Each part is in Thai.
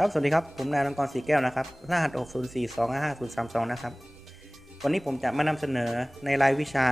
ครับ สวัสดีครับ ผมนายอลังกรสีแก้วนะครับ รหัส 604255032 นะครับ วันนี้ผมจะมานำเสนอในรายวิชา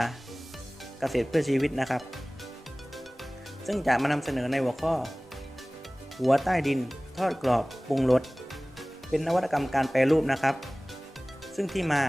เกษตรเพื่อชีวิตนะครับ ซึ่งจะมานำเสนอในหัวข้อ หัวใต้ดิน ทอดกรอบปรุงรส เป็นนวัตกรรมการแปรรูปนะครับ ซึ่งที่มา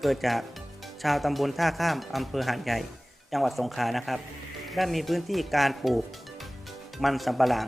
เกิดจากชาวตำบลท่าข้ามอำเภอหาดใหญ่ จังหวัดสงขลานะครับ ได้มีพื้นที่การปลูกมันสำปะหลัง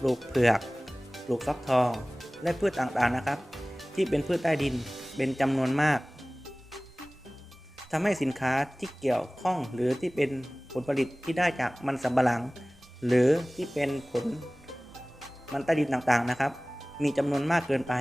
ปลูกเผือก ปลูกฟักทอง และพืชต่างๆนะครับ ที่เป็นพืชใต้ดินเป็นจำนวนมากทำให้สินค้าที่เกี่ยวข้องหรือที่เป็นผลผลิตที่ได้จากมันสำปะหลัง หรือที่เป็นผลมันใต้ดินต่างๆนะครับ มีจำนวนมากเกินไป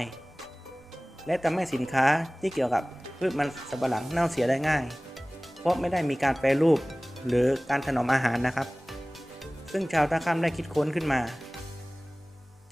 และทำให้สินค้าที่เกี่ยวกับพืชมันสำปะหลังเน่าเสียได้ง่าย เพราะไม่ได้มีการแปรรูปหรือการถนอมอาหารนะครับ ซึ่งชาวท่าข้ามได้คิดค้นขึ้นมา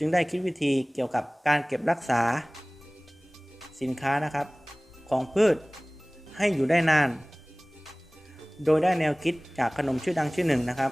จึงได้คิดวิธีเกี่ยวกับการเก็บรักษา สินค้านะครับ ของพืชให้อยู่ได้นาน โดยได้แนวคิดจากขนมชื่อดังชื่อหนึ่งนะครับ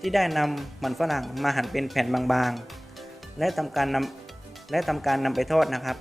ที่ได้นำมันฝรั่งมาหั่นเป็นแผ่นบางๆ และทำการนำและทำการนำไปทอดนะครับ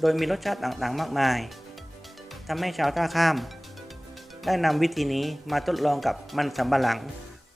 โดยมีรสชาติต่างๆ มากมายทำให้ชาวท่าข้าม ได้นำวิธีนี้มาทดลองกับมันสำปะหลัง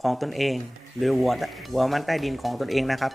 ของตนเอง หรือหัวหัวมันใต้ดินของตนเองนะครับ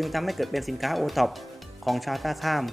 จึงทำให้เกิดเป็นสินค้าโอท็อปของชาวท่าข้าม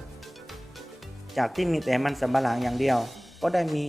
จากที่มีแต่มันสำปะหลังอย่างเดียว ก็ได้มี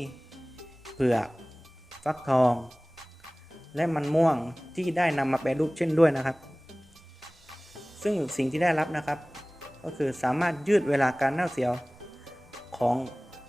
เผือกฟักทอง และมันม่วงที่ได้นำมาแปรรูปเช่นด้วยนะครับ ซึ่งสิ่งที่ได้รับนะครับ ก็คือสามารถยืดเวลาการเน่าเสียของ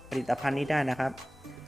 ผลิตภัณฑ์นี้ได้นะครับ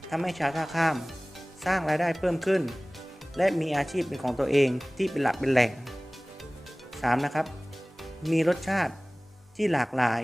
ทำให้ชาวท่าข้ามสร้างรายได้เพิ่มขึ้น และมีอาชีพเป็นของตัวเองที่เป็นหลักเป็นแหล่ง 3. นะครับ มีรสชาติที่หลากหลาย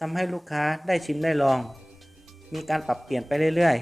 ทำให้ลูกค้าได้ชิมได้ลอง มีการปรับเปลี่ยนไปเรื่อย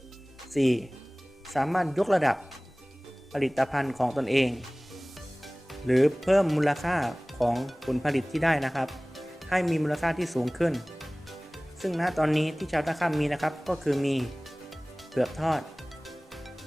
ๆ 4. สามารถยกระดับผลิตภัณฑ์ของตนเอง หรือเพิ่มมูลค่าของผลผลิตที่ได้นะครับ ให้มีมูลค่าที่สูงขึ้น ซึ่งณตอนนี้ที่ชาวท่าข้ามมีนะครับก็คือมีเผือกทอด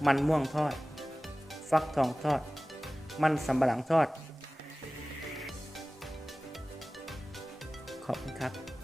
มันม่วงทอด ฟักทองทอด มันสำปะหลังทอด ขอบคุณครับ